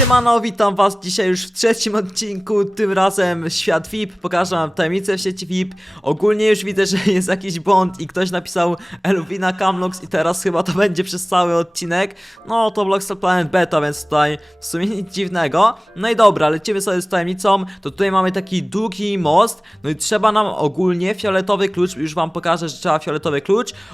Siemano, witam was dzisiaj już w trzecim odcinku, tym razem Świat VIP, pokażę wam tajemnicę w sieci VIP. Ogólnie już widzę, że jest jakiś błąd i ktoś napisał Elwina Camlux i teraz chyba to będzie przez cały odcinek. No to Blockstar Planet Beta, więc tutaj w sumie nic dziwnego. No i dobra, lecimy sobie z tajemnicą, to tutaj mamy taki długi most, no i trzeba nam ogólnie fioletowy klucz, już wam pokażę, że trzeba fioletowy klucz.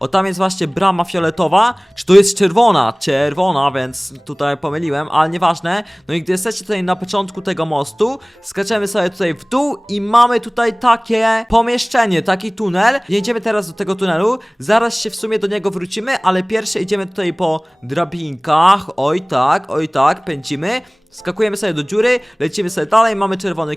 O tam jest właśnie brama fioletowa, czy to jest czerwona? Czerwona, więc tutaj pomyliłem, ale nieważne. No i gdy jesteście tutaj na początku tego mostu, skaczemy sobie tutaj w dół i mamy tutaj takie pomieszczenie, taki tunel. Jedziemy teraz do tego tunelu, zaraz się w sumie do niego wrócimy, ale pierwsze idziemy tutaj po drabinkach, oj tak, oj tak, pędzimy. Skakujemy sobie do dziury, lecimy sobie dalej, mamy czerwony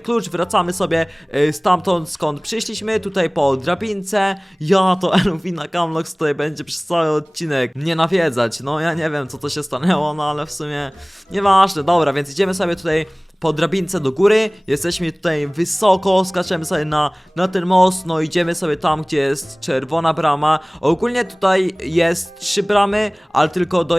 klucz, wracamy sobie y, stamtąd skąd przyszliśmy, tutaj po drabince. Ja to Elvina Camlox tutaj będzie przez cały odcinek mnie nawiedzać. No ja nie wiem co to się stanęło, no ale w sumie nieważne. Dobra, więc idziemy sobie tutaj po drabince do góry, jesteśmy tutaj wysoko, skaczemy sobie na, na ten most, no idziemy sobie tam, gdzie jest czerwona brama. Ogólnie tutaj jest trzy bramy, ale tylko do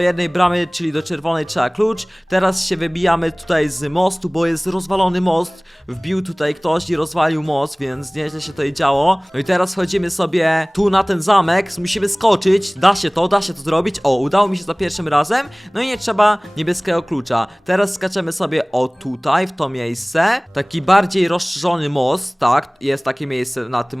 jednej bramy, czyli do czerwonej trzeba klucz. Teraz się wybijamy tutaj z mostu, bo jest rozwalony most. Wbił tutaj ktoś i rozwalił most, więc nieźle się tutaj działo. No i teraz wchodzimy sobie tu na ten zamek, musimy skoczyć, da się to, da się to zrobić. O, udało mi się za pierwszym razem, no i nie trzeba niebieskiego klucza. Teraz skaczemy sobie o tutaj, w to miejsce. Taki bardziej rozszerzony most, tak, jest takie miejsce na tym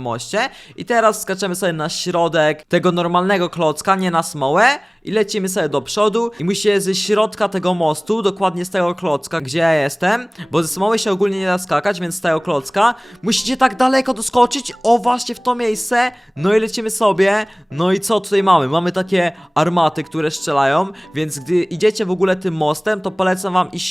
moście. I teraz skaczemy sobie na środek tego normalnego klocka, nie na smołę. I lecimy sobie do przodu i musicie ze środka tego mostu, dokładnie z tego klocka, gdzie ja jestem, bo ze smoły się ogólnie nie da skakać, więc z tego klocka, musicie tak daleko doskoczyć, o właśnie w to miejsce, no i lecimy sobie, no i co tutaj mamy? Mamy takie armaty, które strzelają, więc gdy idziecie w ogóle tym mostem, to polecam wam iść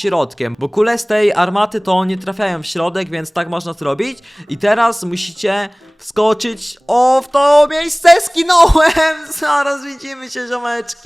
środkiem, bo kule z tej armaty to nie trafiają w środek, więc tak można zrobić i teraz musicie wskoczyć, o w to miejsce zginąłem, zaraz widzimy się ziomeczki,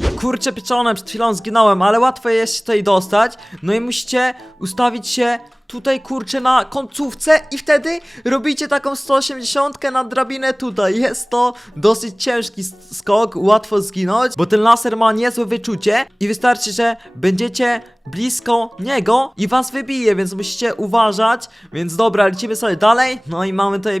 kurczę pieczone, przed chwilą zginąłem, ale łatwo jest się tutaj dostać, no i musicie ustawić się tutaj kurczę na końcówce i wtedy robicie taką 180 na drabinę tutaj. Jest to dosyć ciężki skok, łatwo zginąć, bo ten laser ma niezłe wyczucie i wystarczy, że będziecie blisko niego i was wybije, więc musicie uważać. Więc dobra, lecimy sobie dalej. No i mamy tutaj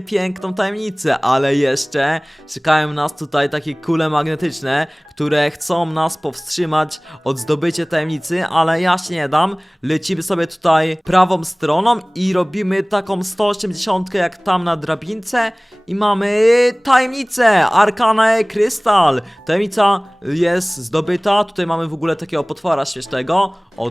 piękną tajemnicę, ale jeszcze czekają nas tutaj takie kule magnetyczne, które chcą nas powstrzymać od zdobycia tajemnicy, ale ja się nie dam. Lecimy sobie tutaj prawą stroną i robimy taką 180 jak tam na drabince i mamy tajemnicę Arcana Krystal. Tajemnica jest zdobyta. Tutaj mamy w ogóle takiego potwora śmiesznego. O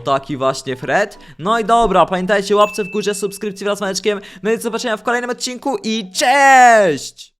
taki właśnie Fred. No i dobra, pamiętajcie łapce w górze, subskrypcji wraz z maneczkiem. No i do zobaczenia w kolejnym odcinku i cześć!